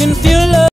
can feel love.